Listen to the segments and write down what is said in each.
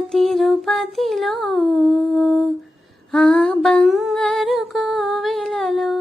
తిరుపతిలో ఆ బంగారు కోవెలలో.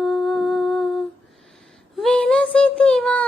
విలసితివా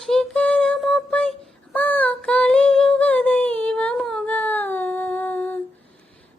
శిఖరముపై మా కలియుగ దైవముగా.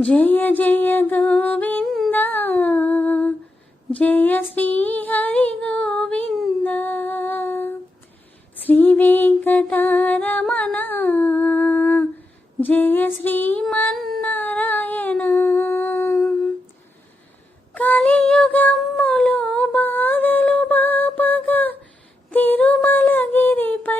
జయ జయ గోవింద జయ శ్రీ హరి గోవింద. శ్రీ వెంకట జయ శ్రీమన్నారాయణ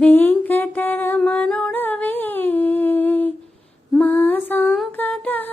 వెంకటరమణుడవే మా సంకటహరణుడవే.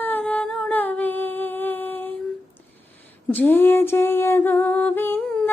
జయ జయ గోవింద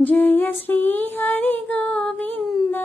జయ శ్రీహరి గోవింద.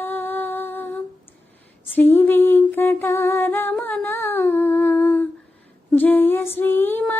శ్రీ వెంకటారమణ జయ శ్రీమ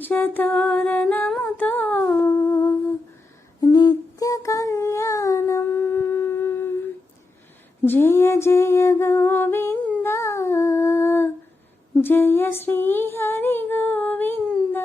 పచ్చతోరణముతో నిత్య కళ్యాణం. జయ జయ గోవింద జయ శ్రీ హరి గోవింద.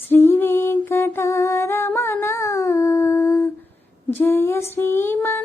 శ్రీ వెంకటారమణ జయ శ్రీమ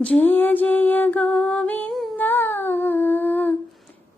జయ జయ గోవింద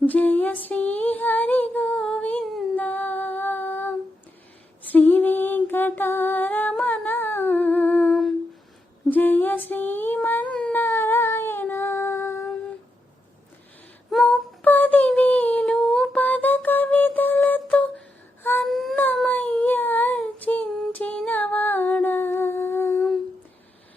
జయ శ్రీ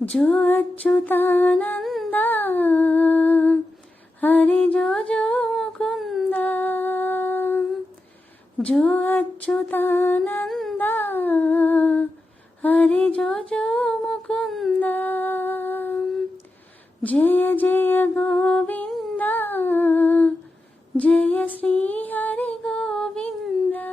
జో అచ్యుతానంద హరి జో జో ముకుంద జో అచ్యుతానంద హరి జో జో ముకుంద జయ జయ గోవింద జయ శ్రీ హరి గోవింద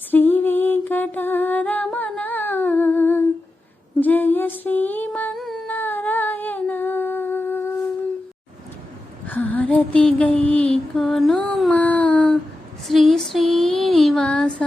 శ్రీ వెంకటారమణ జయ శ్రీమన్నారాయణ. హారతి గై కొనుమా శ్రీ శ్రీనివాస.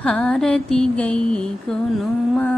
హారతి గై కొనుమా.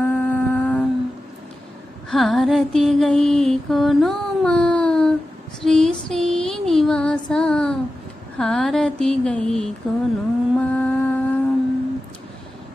హారతి గై కొనుమా శ్రీ శ్రీనివాస. హారతి గై కొనుమా.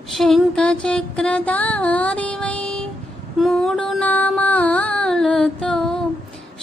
శంఖ చక్రధారివై మూడు నామాలతో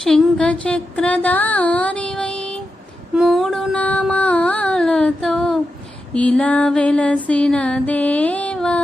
శంఖచక్రధారివై మూడు నామాలతో ఇలా వెలసిన దేవా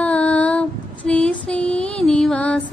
శ్రీ శ్రీనివాస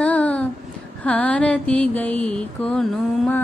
హారతి గై కొనుమా.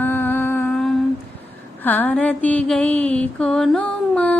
హారతి గై కొనుమా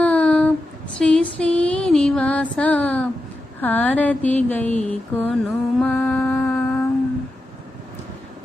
శ్రీ శ్రీనివాస హారతి గై కొనుమా.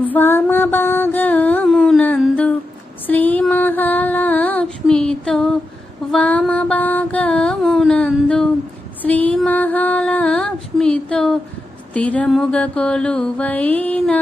వామభాగమునందు శ్రీ మహాలక్ష్మితో వామభాగమునందు శ్రీ మహాలక్ష్మితో స్థిరముగ కొలువైనా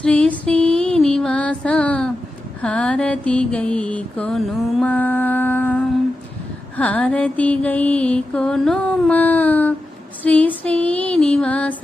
శ్రీ శ్రీనివాస హారతి గై కొనుమా. హారతి గై కొనుమా. శ్రీ శ్రీనివాస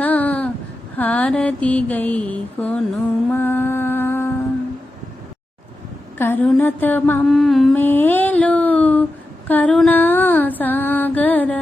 హారతి గై కొనుమా కరుణత మమ్మేలు కరుణా సాగర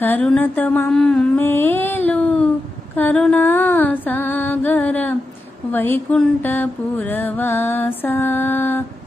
కరుణత మమ్మేలు కరుణా సాగర వైకుంఠపురవాస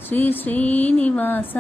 శ్రీ శ్రీనివాస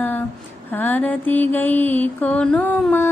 హారతి గై కొనుమా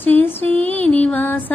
శ్రీ శ్రీనివాస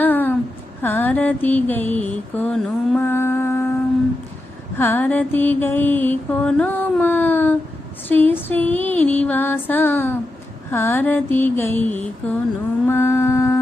హారతి గై కొనుమా. హారతి గై కొనుమా. శ్రీ శ్రీనివాస. హారతి గై కొనుమా.